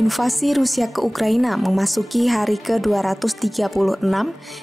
Invasi Rusia ke Ukraina memasuki hari ke-236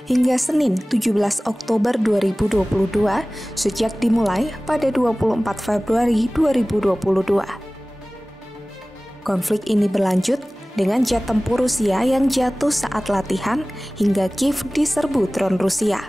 hingga Senin 17 Oktober 2022 sejak dimulai pada 24 Februari 2022. Konflik ini berlanjut dengan jet tempur Rusia yang jatuh saat latihan hingga Kiev diserbu drone Rusia.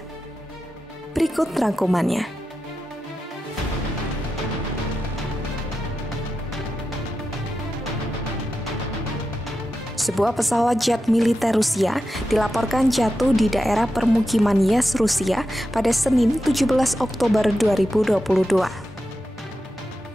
Berikut rangkumannya. Sebuah pesawat jet militer Rusia dilaporkan jatuh di daerah permukiman Yes, Rusia pada Senin 17 Oktober 2022.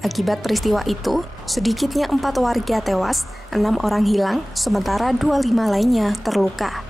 Akibat peristiwa itu, sedikitnya empat warga tewas, enam orang hilang, sementara 25 lainnya terluka.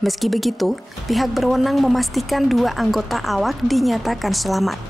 Meski begitu, pihak berwenang memastikan dua anggota awak dinyatakan selamat.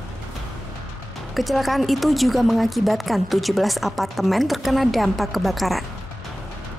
Kecelakaan itu juga mengakibatkan 17 apartemen terkena dampak kebakaran.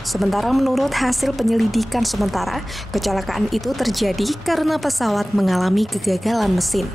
Sementara menurut hasil penyelidikan sementara, kecelakaan itu terjadi karena pesawат mengalami kegagalan mesin.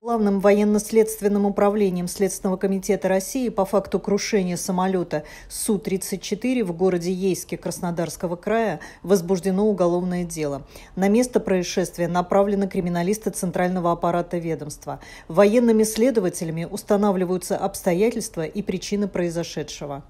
Главным военно-следственным управлением Следственного комитета России по факту крушения самолета Су-34 в городе Ейске Краснодарского края возбуждено уголовное дело. На место происшествия направлены криминалисты Центрального аппарата ведомства. Военными следователями устанавливаются обстоятельства и причины произошедшего.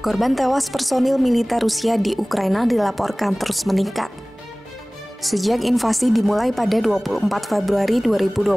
Korban tewas personil militer Rusia di Ukraina dilaporkan terus meningkat. Sejak invasi dimulai pada 24 Februari 2022,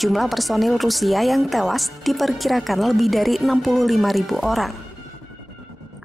jumlah personil Rusia yang tewas diperkirakan lebih dari 65.000 orang.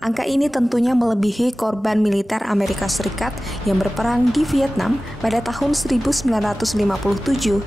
Angka ini tentunya melebihi korban militer Amerika Serikat yang berperang di Vietnam pada tahun 1957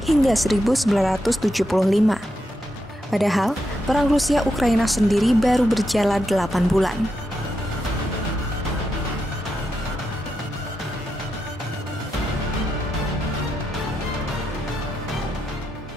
hingga 1975. Padahal, perang Rusia-Ukraina sendiri baru berjalan 8 bulan.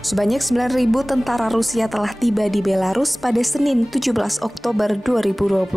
Sebanyak 9.000 tentara Rusia telah tiba di Belarus pada Senin 17 Oktober 2022.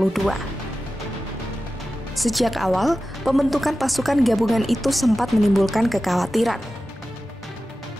Sejak awal, pembentukan pasukan gabungan itu sempat menimbulkan kekhawatiran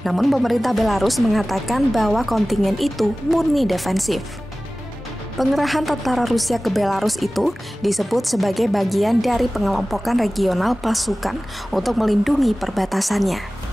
namun pemerintah Belarus mengatakan bahwa kontingen itu murni defensif. Pengerahan tentara Rusia ke Belarus itu disebut sebagai bagian dari pengelompokan regional pasukan untuk melindungi perbatasannya.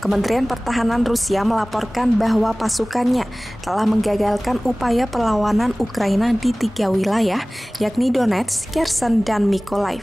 Kementerian Pertahanan Rusia melaporkan bahwa pasukannya telah menggagalkan upaya perlawanan Ukraina di tiga wilayah, yakni Donetsk, Kherson, dan Mykolaiv.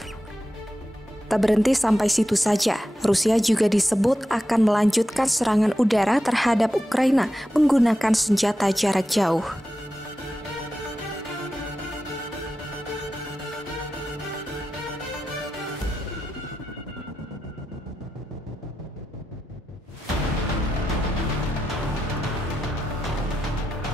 Tak berhenti sampai situ saja, Rusia juga disebut akan melanjutkan serangan udara terhadap Ukraina menggunakan senjata jarak jauh.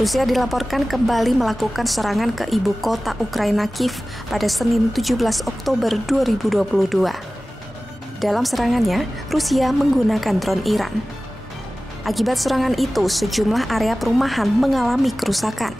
Rusia dilaporkan kembali melakukan serangan ke ibu kota Ukraina Kiev pada Senin 17 Oktober 2022. Dalam serangannya, Rusia menggunakan drone Iran. Akibat serangan itu, sejumlah area perumahan mengalami kerusakan.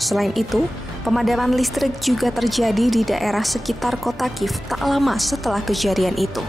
Selain itu, pemadaman listrik juga terjadi di daerah sekitar kota Kiev tak lama setelah kejadian itu.